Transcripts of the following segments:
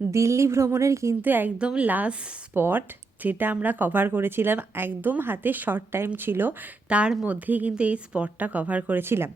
দিল্লি ভ্রমণের কিন্তু একদম লাস্ট স্পট যেটা আমরা কভার করেছিলাম, একদম হাতে শর্ট টাইম ছিল, তার মধ্যেই কিন্তু এই স্পটটা কভার করেছিলাম।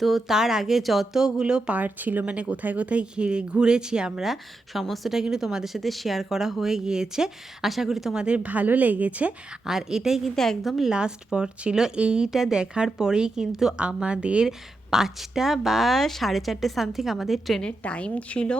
তো তার আগে যতগুলো পার্ট ছিল মানে কোথায় কোথায় ঘিরে ঘুরেছি আমরা, সমস্তটা কিন্তু তোমাদের সাথে শেয়ার করা হয়ে গিয়েছে। আশা করি তোমাদের ভালো লেগেছে। আর এটাই কিন্তু একদম লাস্ট স্পট ছিল। এইটা দেখার পরেই কিন্তু আমাদের পাঁচটা বা সাড়ে চারটে সামথিং আমাদের ট্রেনের টাইম ছিল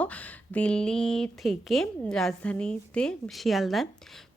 দিল্লি থেকে রাজধানীতে শিয়ালদা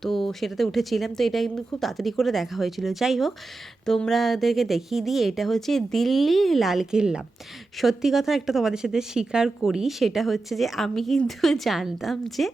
তো সেটাতে উঠেছিলাম। তো এটা কিন্তু খুব তাড়াতাড়ি করে দেখা হয়েছিল। যাই হোক, তোমরাদেরকে দেখিয়ে দিই, এটা হচ্ছে দিল্লির লালকেল্লা সত্যি কথা একটা তোমাদের সাথে স্বীকার করি, সেটা হচ্ছে যে আমি কিন্তু জানতাম যে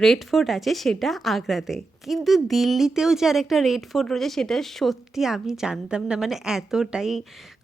রেড ফোর্ট আছে সেটা আগ্রাতে। কিন্তু দিল্লিতেও যে আর একটা রেড ফোর্ট রয়েছে সেটা সত্যি আমি জানতাম না। মানে এতটাই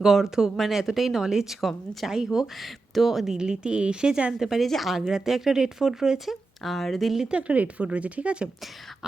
গর্ধ মানে এতটাই নলেজ কম। যাই হোক, তো দিল্লিতে এসে জানতে পারি যে আগ্রাতে একটা রেড ফোর্ট রয়েছে। আর দিল্লিতে একটা রেড ফোর্ট রয়েছে, ঠিক আছে?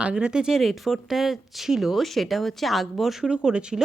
আগ্রাতে যে রেড ফোর্টটা ছিল, সেটা হচ্ছে আকবর শুরু করেছিল,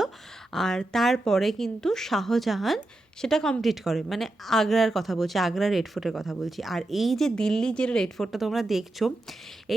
আর তারপরে কিন্তু শাহজাহান সেটা কমপ্লিট করে। মানে আগ্রার কথা বলছি, আগ্রা রেড ফোর্টের কথা বলছি। আর এই যে দিল্লি যে রেড ফোর্টটা তোমরা দেখছ,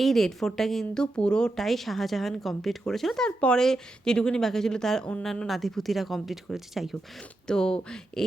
এই রেড ফোর্টটা কিন্তু পুরোটাই শাহজাহান কমপ্লিট করেছিল। তারপরে যেটুকুনি বাকি ছিল, তার অন্যান্য নাতিপুতিরা কমপ্লিট করেছে, যাই হোক। তো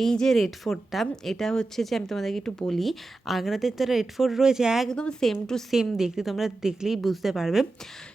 এই যে রেড ফোর্টটা এটা হচ্ছে যে আমি তোমাদেরকে একটু বলি, আগ্রাতে তো রেড ফোর্ট রয়েছে, একদম সেম টু সেম দেখতে তোমরা দেখলেই বুঝতে পারবে।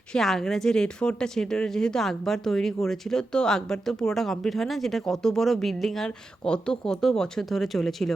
সে আগ্রা যে রেড ফোর্টটা সেটা যেহেতু আকবর তৈরি করেছিল, তো আকবর তো পুরোটা কমপ্লিট হয় না, যেটা কত বড় বিল্ডিং আর কত কত বছর ধরে চলেছিল।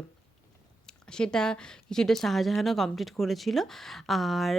সেটা কিছুটা শাহজাহানও কমপ্লিট করেছিল। আর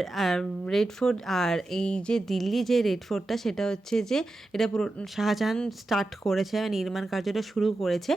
রেড ফোর্ট আর এই যে দিল্লি যে রেড ফোর্টটা সেটা হচ্ছে যে এটা পুরো শাহজাহান স্টার্ট করেছে নির্মাণ কার্যটা শুরু করেছে।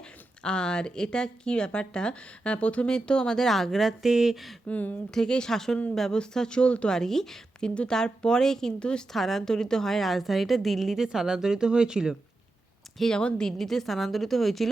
আর এটা কি ব্যাপারটা? প্রথমে তো আমাদের আগ্রাতে থেকে শাসন ব্যবস্থা চলতো আর কি। কিন্তু তারপরে কিন্তু স্থানান্তরিত হয়, রাজধানীটা দিল্লিতে স্থানান্তরিত হয়েছিল। সে যখন দিল্লিতে স্থানান্তরিত হয়েছিল,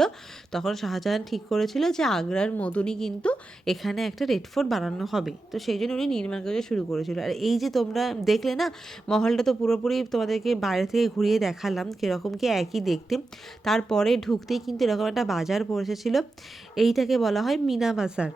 তখন শাহজাহান ঠিক করেছিল যে আগ্রার মতনই কিন্তু এখানে একটা রেড ফোর্ট বানানো হবে। তো সেই জন্য উনি নির্মাণ কাজ শুরু করেছিল। আর এই যে তোমরা দেখলে না, মহলটা তো পুরোপুরি তোমাদেরকে বাইরে থেকে ঘুরিয়ে দেখালাম কীরকম কি একই দেখতে। তারপরে ঢুকতেই কিন্তু এরকম একটা বাজার পড়েছিল এইটাকে বলা হয় মিনা বাজার।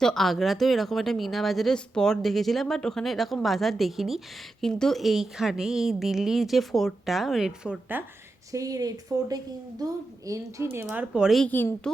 তো আগ্রাতেও এরকম একটা মিনা বাজারের স্পট দেখেছিলাম, বাট ওখানে এরকম বাজার দেখিনি। কিন্তু এইখানে এই দিল্লির যে ফোর্টটা, রেড ফোর্টটা সেই রেড ফোর্টে কিন্তু এন্ট্রি নেওয়ার পরেই কিন্তু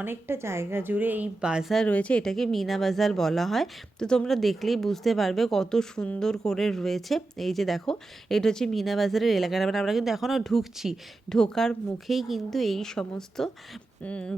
অনেকটা জায়গা জুড়ে এই বাজার রয়েছে, এটাকে মিনা বাজার বলা হয়। তো তোমরা দেখলেই বুঝতে পারবে কত সুন্দর করে রয়েছে। এই যে দেখো, এটা হচ্ছে মিনা বাজারের এলাকা। মানে আমরা কিন্তু এখনও ঢুকছি। ঢোকার মুখেই কিন্তু এই সমস্ত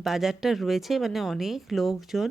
বাজারটা রয়েছে। মানে অনেক লোকজন।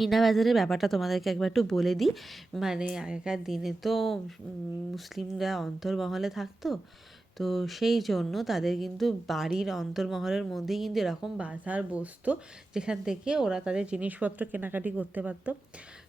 মিনা বাজারের ব্যাপারটা তোমাদেরকে একবার একটু বলে দিই। মানে আগেকার দিনে তো মুসলিমরা অন্তর্মহলে থাকতো। তো সেই জন্য তাদের কিন্তু বাড়ির অন্তর্মহলের মধ্যেই কিন্তু এরকম বাজার বসতো, যেখান থেকে ওরা তাদের জিনিসপত্র কেনাকাটি করতে পারতো।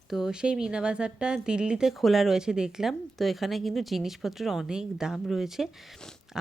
তো সেই মিনা বাজারটা দিল্লিতে খোলা রয়েছে দেখলাম। তো এখানে কিন্তু জিনিসপত্রের অনেক দাম রয়েছে।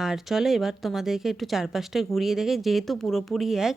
আর চলো এবার তোমাদেরকে একটু চারপাশটা ঘুরিয়ে দেখে, যেহেতু পুরোপুরি এক,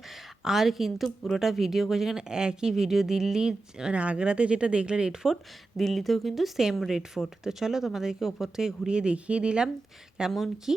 আর কিন্তু পুরোটা ভিডিও করেছে। কারণ একই ভিডিও দিল্লির মানে আগ্রাতে যেটা দেখলে রেড ফোর্ট দিল্লিতেও কিন্তু সেম রেড ফোর্ট তো চলো তোমাদেরকে ওপর থেকে ঘুরিয়ে দেখিয়ে দিলাম কেমন কি।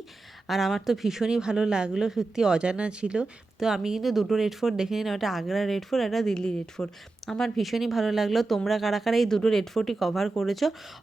আর আমার তো ভীষণই ভালো লাগল, সত্যি অজানা ছিল। তো আমি কিন্তু দুটো রেড ফোর্ট দেখে নিলাম, একটা আগ্রা রেড ফোর্ট একটা দিল্লি রেড ফোর্ট আমার ভীষণই ভালো লাগল। তোমরা কারা কারা এই দুটো রেড ফোর্টই কভার করেছ,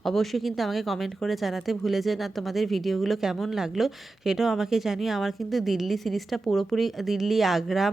অবশ্যই কিন্তু আমাকে কমেন্ট করে জানাতে ভুলে যে না তোমাদের ভিডিওগুলো কেমন লাগল, সেটাও আমাকে জানিয়ে আমার কিন্তু দিল্লি সিরিজটা পুরোপুরি, দিল্লি, আগ্রা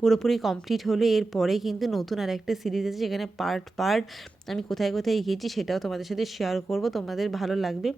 পুরোপুরি কমপ্লিট হলে। এরপরে কিন্তু নতুন আর একটা সিরিজ আছে, যেখানে পার্ট পার্ট আমি কোথায় কোথায় গিয়েছি সেটাও তোমাদের সাথে শেয়ার করব। তোমাদের ভালো লাগবে।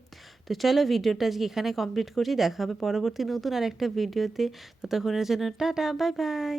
তো চলো ভিডিওটা আজকে এখানে কমপ্লিট করি, দেখা হবে পরবর্তী নতুন আর একটা ভিডিওতে ততক্ষণের জন্য টাটা বাই বাই